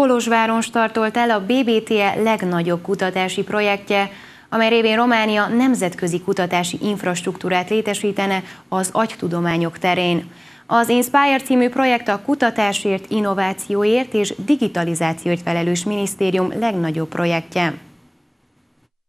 Kolozsváron startolt el a BBTE legnagyobb kutatási projektje, amely révén Románia nemzetközi kutatási infrastruktúrát létesítene az agytudományok terén. Az Inspire című projekt a kutatásért, innovációért és digitalizációért felelős minisztérium legnagyobb projektje.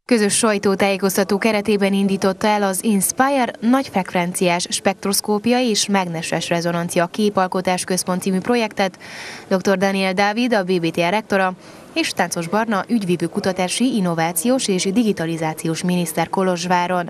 Közös sajtótájékoztató keretében indította el az Inspire nagyfrekvenciás spektroszkópia és mágneses rezonancia képalkotás központ című projektet. Dr. Daniel Dávid, a BBTR rektora, és Táncos Barna ügyvívő kutatási, innovációs és digitalizációs miniszter Kolozsváron.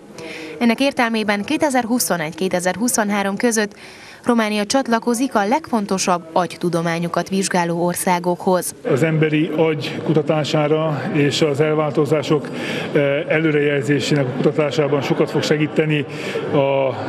Ennek értelmében 2021-2023 között Románia csatlakozik a legfontosabb agytudományokat vizsgáló országokhoz. Az emberi agy kutatására és az elváltozások eh, előrejelzésének a kutatásában sokat fog segíteni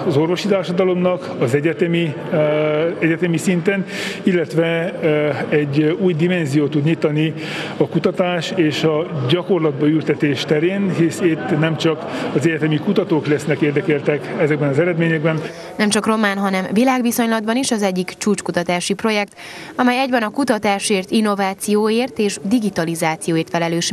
az orvosi társadalomnak, az egyetemi, eh, egyetemi szinten, illetve eh, egy új dimenziót tud nyitani a kutatás és a gyakorlatba ültetés terén, hisz itt nem csak az egyetemi kutatók lesznek érdekeltek ezekben az eredményekben. Nem csak román, hanem világviszonylatban is az egyik csúcskutatási projekt, amely egyben a kutatásért, innovációért és digitalizációért felelős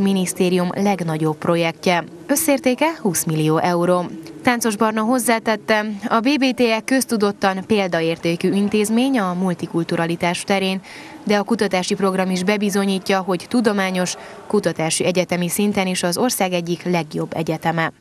minisztérium legnagyobb projektje. Összértéke 20 millió euró. Táncos Barna hozzátette, a BBTE köztudottan példaértékű intézmény a multikulturalitás terén, de a kutatási program is bebizonyítja, hogy tudományos, kutatási egyetemi szinten is az ország egyik legjobb egyeteme.